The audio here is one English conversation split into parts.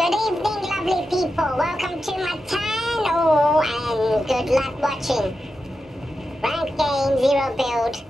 Good evening, lovely people. Welcome to my channel and good luck watching. Rank game, zero build.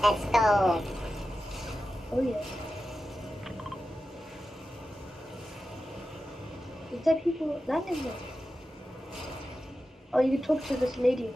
Let's go. Oh yeah. Is there people landing there? Oh, you can talk to this lady.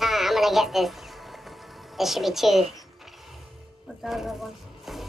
Ah, I'm gonna get this. There should be two. What's the other one?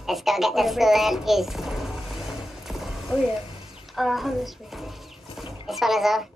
Let's go get the Oh, yeah, celebrities. Oh yeah. Uh, how this way? This one as well.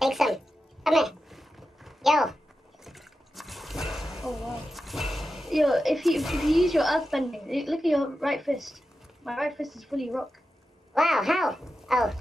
Take some. Come here. Yo. Oh wow. Yo, if you if you use your earth bending, look at your right fist. My right fist is fully rock. Wow, how? Oh.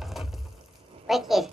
Wicked.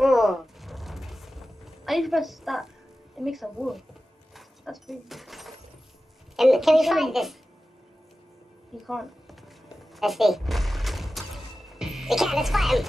Oh. I need to press that. It makes a wall. That's crazy. Can, can we fight this? You can't. Let's see. We can, let's fight him.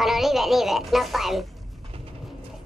Oh no, leave it, leave it. No fight him.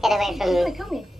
Get away gonna from kill me.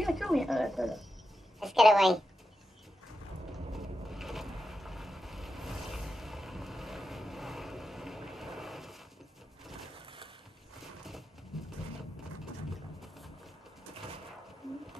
She's gonna kill me. Uh, oh, I thought Let's get away.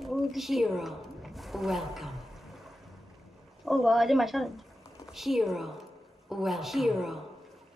Oh, Hero, welcome. oh wow, I did my challenge. Hero, welcome. Hero,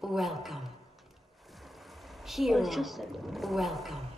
welcome. Oh, Hero, it's just welcome.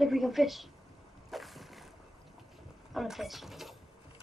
We can fish. I'm a fish.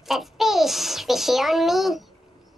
Let's fish. Fishy on me.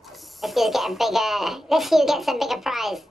Let's see who get a bigger. Let's see who gets a bigger prize.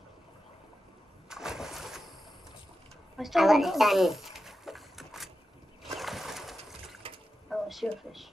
I want oh, got done. I want to fish.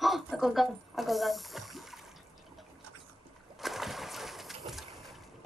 Oh, I got a gun. I got a gun.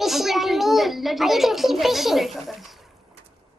I'm Fishy pretty sure you can Oh, you can keep legendary fishing.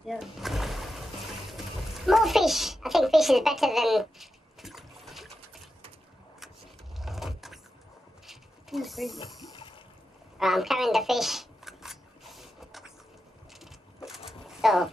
Yeah. More fish. I think fish is better than. This is crazy. I'm carrying the fish. So,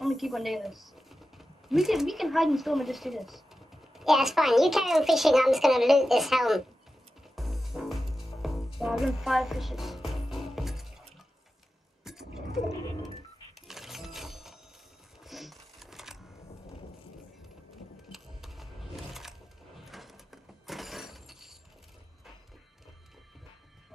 I'm gonna keep on doing this. We can we can hide and storm and just do this. yeah, it's fine. You carry on fishing. I'm just gonna loot this helm. Done five fishes.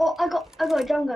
Oh, I got I got a drum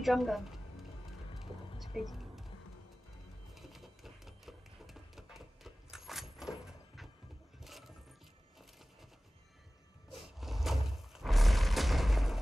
blue drum gun. That's crazy.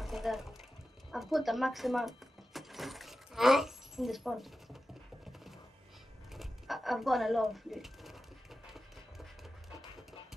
Okay, there. I've put the max amount in the spawn. I, I've gotten a lot of loot.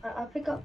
I, I'll pick up.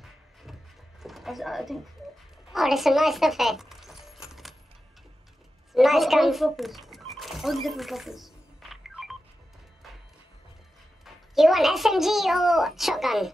I, I think. Oh, there's some nice stuff here. Nice all, floppers. All the different floppers. You want SMG or shotgun?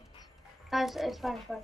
Ah, it's, it's fine, it's fine.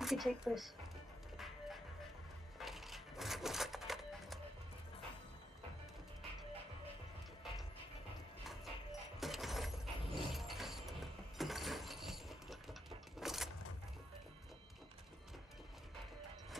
You can take this.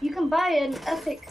You can buy an epic.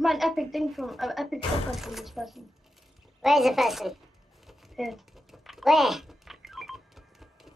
Buy an epic thing from an epic shotgun from this person. Where's the person? Here. Where?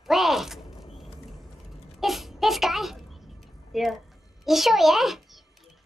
Where? this this guy? Yeah. You sure, yeah?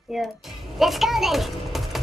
Yeah. Let's go then.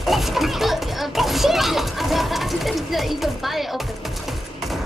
Let's fight. Let's shoot it. you can buy it him.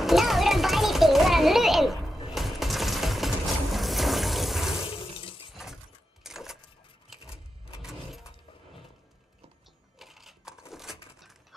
No, we don't buy anything. We're gonna loot him.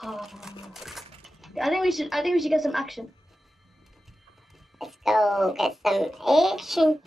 Oh. I think we should. I think we should get some action. Let's go get some action.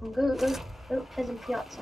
Go, go, go, Pleasant Piazza.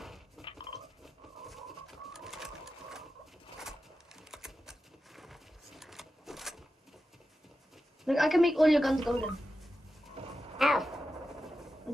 Look, I can make all your guns golden. Ow.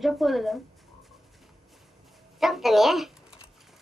Drop all of them. Drop them, yeah?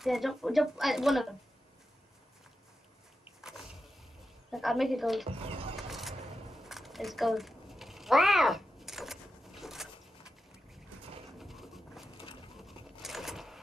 Yeah, drop, drop uh, one of them. Look, I'll make it gold. It's gold. Wow.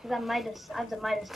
Cause I'm Midas. I have the Midas.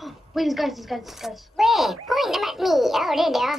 Wait, these guys, these guys, these guys. Where? Point them at me. Oh, there they are.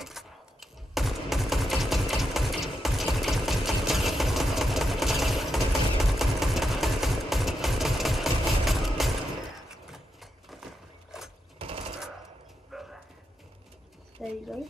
There you go.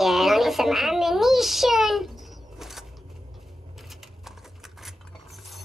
Yeah, I need some ammunition.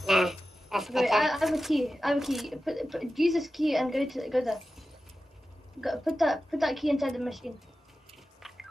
Nah, that's Wait, I, I better. have a key. I have a key. Put, put, use this key and go to go there. Go, put that put that key inside the machine.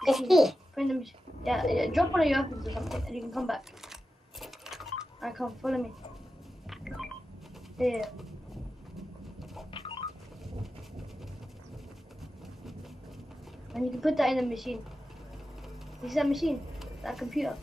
This key. Put in the machine. Yeah, yeah, drop one of your weapons or something, and you can come back. I come. Follow me. Yeah. And you can put that in the machine. You see that machine? That computer.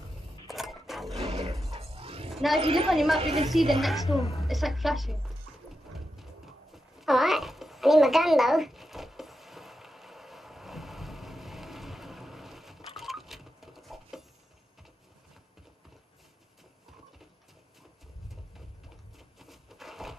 Now, if you look on your map, you can see the next storm. It's like flashing. Alright. I need my gun though.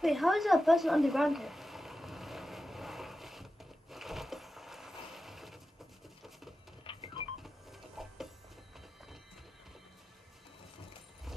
Wait, how is there a person underground here?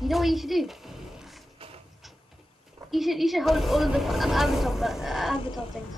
You know what you should do? You should you should hold all of the um, avatar uh, avatar things.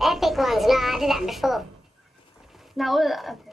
Epic ones. No, I did that before. Now all of that. Okay.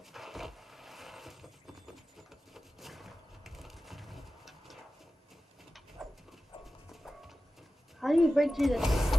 How do you break through this?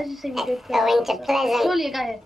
Uh, I just think we go Go into Pleasant. Surely a guy here.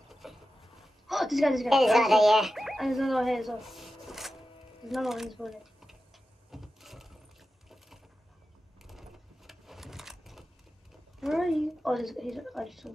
Oh, this guy, this guy. There's I not see- a, yeah. And there's another one here as well. There's another one in this building. Where are you? Oh, there's, he's, I just saw.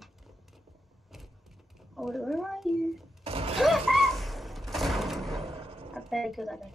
Oh, where are you? I better kill that guy.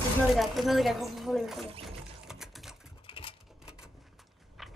There's another guy. There's another guy. Follow me. Follow me.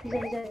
Nice.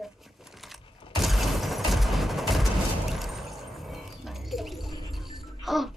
Oh,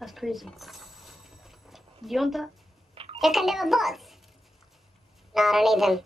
that's crazy. Do you want that? You can do bots. No, I don't need them.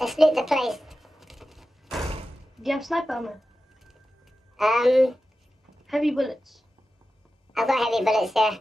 Let's loot the place. Do you have sniper ammo? Um, Heavy bullets. I've got heavy bullets here.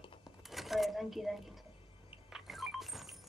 Oh yeah, thank you, thank you.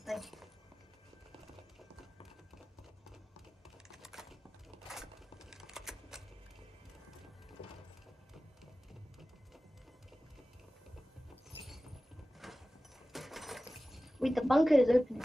Thank you. Wait, the bunker is open.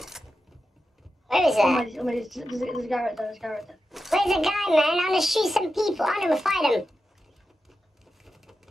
Where is Oh my, that? oh my, there's, there's, a- there's a guy right there, there's a guy right there. Where's the guy, man? I want to shoot some people. I want to fight him.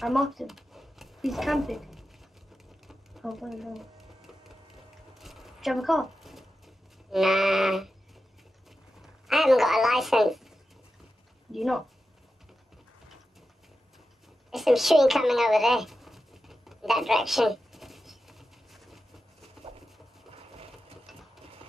I marked him. He's camping. Oh, no, no. Do you have a car? Nah. I haven't got a license. Do you not? There's some shooting coming over there. In that direction.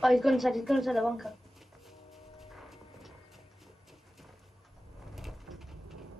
Oh, he's gone inside, he's gone inside the bunker.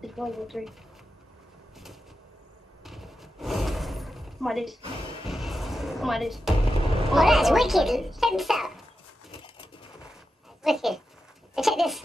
It's World War Three. Oh my days. Oh my days. Oh, that's my wicked. Check this out. Wicked. Check this.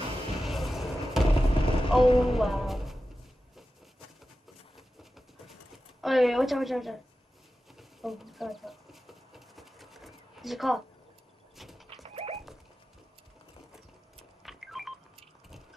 Oh wow. Oh, wait, wait, watch out, watch out, watch out. Oh, car, car. There's a car.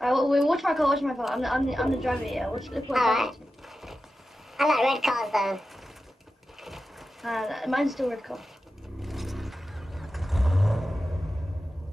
Alright, wait, watch my car, watch my car. I'm the, I'm the, I'm the driver, yeah. Watch, what Alright. I like red cars though. Uh, mine's still red car.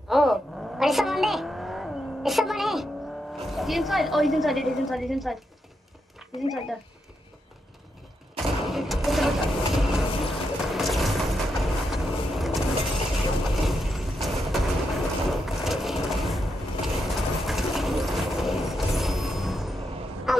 Oh, but is someone there? Is someone here? Is he inside? Oh, he's inside, he's inside, he's inside. He's inside there. Watch out, watch out.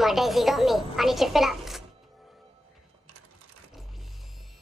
Oh my days, he got me. I need to fill up.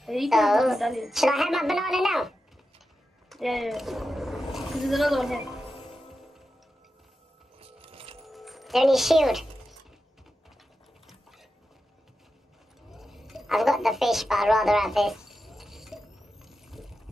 Yeah, you can So, should I have my banana now? Yeah, yeah. There's another one here. Any shield? I've got the fish, but I'd rather have this.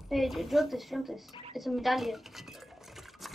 Hey, drop this, drop this. It's a medallion.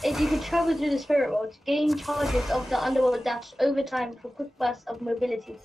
If you can travel through the spirit world, gain charges of the underworld dash over time for quick bursts of mobility.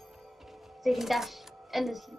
So you can dash endlessly.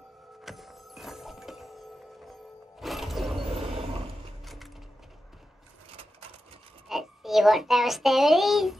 Let's see what else there is.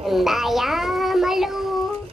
Kumbaya, Malu. Wait,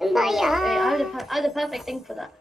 the, Kumbaya. I have the perfect thing for that.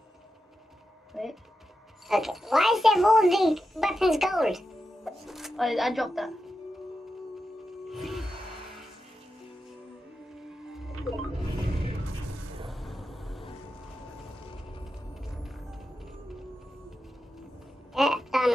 Wait, Okay, why is there all the weapons gold? I, I dropped that.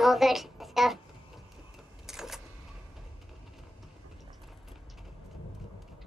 All good. Let's go.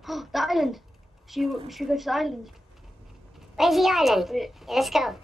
Oh, the island! She we should go to the island? Where's the island? Yeah, let's go.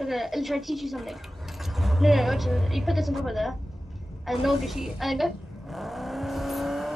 okay, me try to teach you something. No, no, watch. You put this on top of there, and no sheet, and go.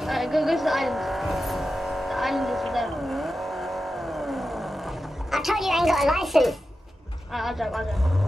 Alright, go, go to the island. The island is there. I told you I ain't got a license. Alright, I'll drive, I'll drive.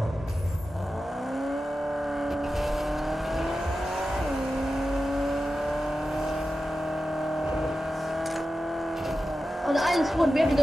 The island's full. We have to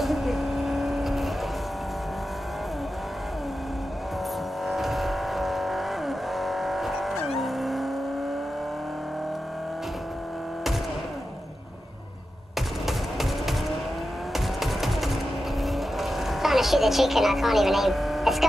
trying to shoot the chicken, I can't even aim. Let's go.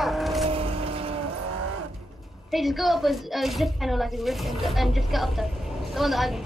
Hey, just go up a, a zip panel like a rift and, and just get up there. Go on the island.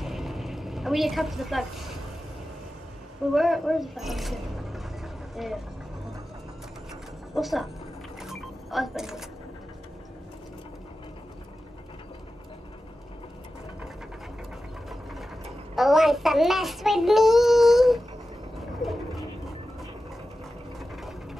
And we need to capture the flag. Wait, where, where is the? Oh, it's. Yeah, yeah. What's that? Oh, it's. Who wants to mess with me?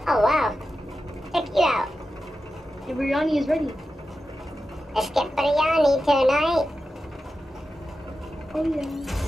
Oh wow. Check you out. The biryani is ready. Let's get biryani tonight. Oh, yeah.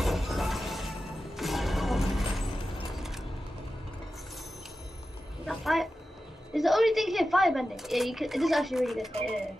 Is the only thing here firebending? Yeah, you could. This is actually really good. Yeah, yeah,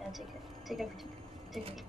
yeah. Take it. Take everything. Take it.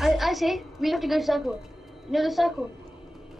I, I say we have to go circle. You know the circle.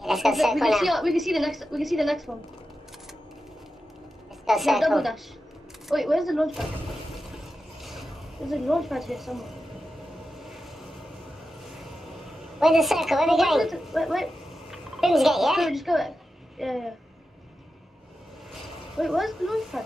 Yeah, let's go We, we circle can see. now. We can see the next. We can see the next one. Let's go Yeah, double dash. Wait, where's the launch pad? There's a launch pad here somewhere. Where's the circle? Where are we going? wait, wait. Boomsgate, Go, yeah? just go it. Yeah, yeah. Wait, where's pad?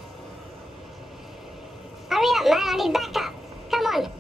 Hurry up, man. I need backup. Come on.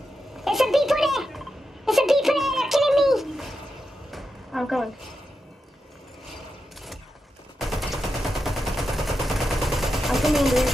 There's some people there. There's some people there. They're killing me. I'm coming. I'm coming over here.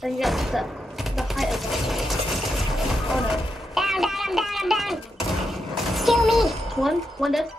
So I get the, the height of it. Oh no. Down, down, I'm down, I'm down. Kill me. One, one dead.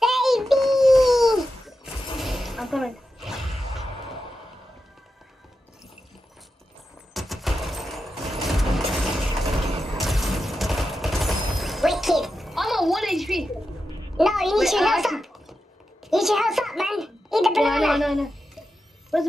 Save me. I'm coming.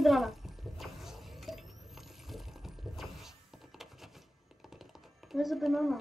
Where's the banana? Where's the banana?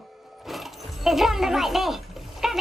There's banana right there. Grab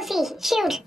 pussy. Shoot.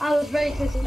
I was very close to.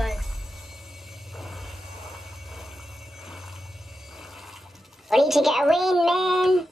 We need to get a win, man.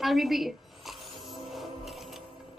I'll reboot you.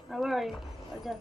Now, where are you? Right there.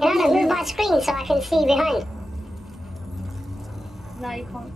Can I not move my screen so I can see behind? No, you can't.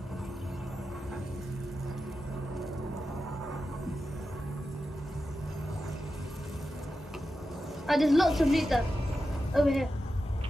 Ah, there's lots of loot there. Over here.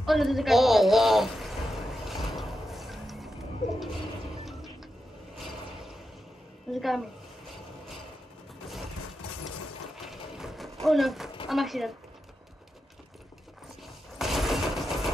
Oh no, there's a guy. Yeah, yeah. There's a guy on me. Oh no, I'm actually dead. No! Nice. Killed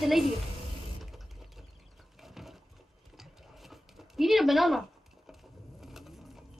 the lady. You need a banana.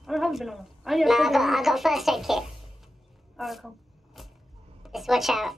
I don't have a banana. I need a No, I got, I got first aid kit. Oh, Alright, come. Just watch out.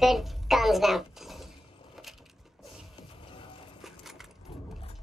Good guns now.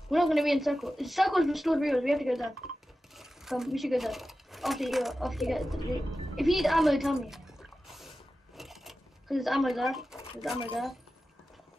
We're not gonna be in circle. Circle's restored reels. We have to go down. Come, we should go down. After you, after you get. If you need ammo, tell me. Cause there's ammo there. There's ammo there.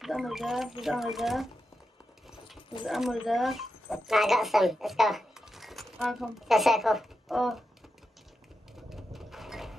There's ammo there. There's ammo there. There's ammo there. No, I got some. Let's go. Ah, come. The circle. Oh.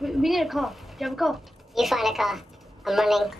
We, we need a car. Do you have a car? You find a car. I'm running.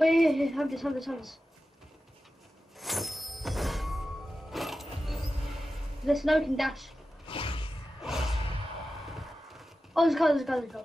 Yeah. Have this, have this, have this. This now we can dash. Oh, there's a car, there's a car, there's a car.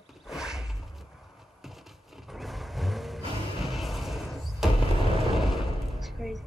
It's crazy.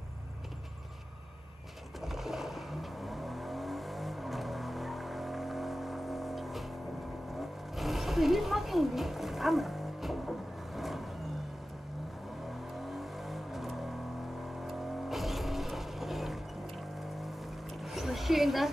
Shooting there.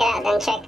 Out then check.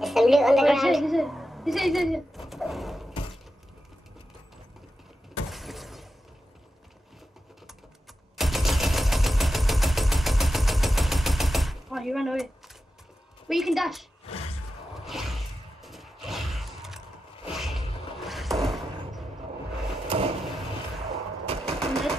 There's some loot on the ground. he's here. He's here, he's here, he's here. Oh, he ran away. But you can dash. I'm dead.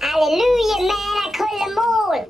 Hallelujah, man! Them all.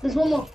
There's one more.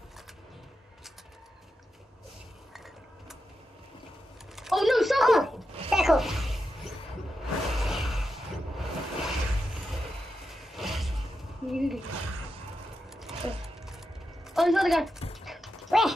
Oh no, circle! Circle. Oh, there's another guy. Where?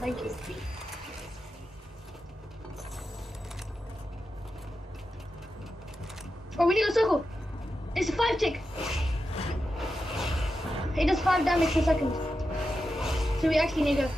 Thank you. Oh, we need a circle. It's a five tick. It does five damage per second. So we actually need to.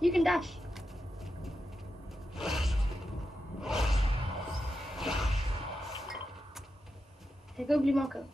You can dash. Hey, go blue marker.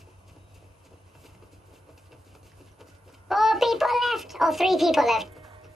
Four people left. Or three people left.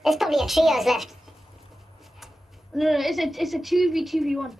There's probably a trios left. No, no, no, it's a it's a two v two v one.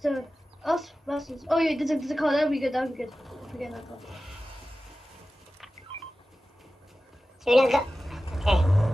So us versus. Oh yeah, there's a there's a car. That'll be good. That'll be good. Forget that car. So we don't go. Okay.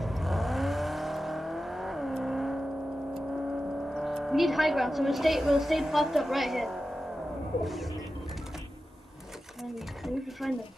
We need high ground, so we'll stay we'll stay parked up right here. We, we to find them.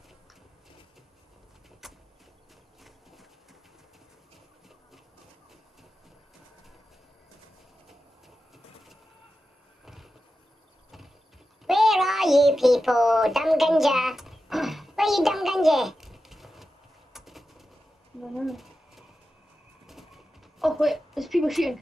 Where are you people? Dumb ganja. Where you dumb ganja? No, no. Oh wait, there's people shooting.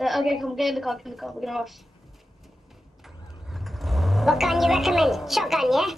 Uh, okay, come get in the car. Get in the car. We're gonna rush. What gun you recommend? Shotgun, yeah?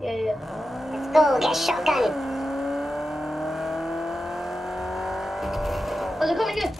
Yeah, yeah. yeah. Let's go, get a shotgun. Oh, they're coming here.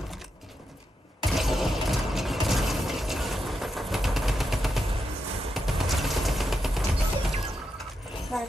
Nice.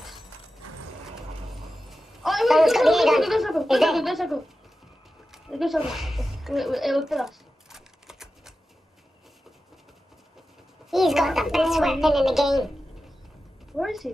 Oh, Someone's wait, got go the air circle, gun. go circle, go Is circle, it? go circle. Wait, wait, It will kill us. He's got the best weapon in the game. Where is he?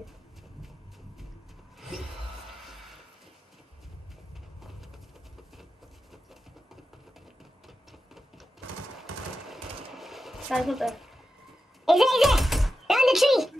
Guys, not there. Is it, is it? Down the tree.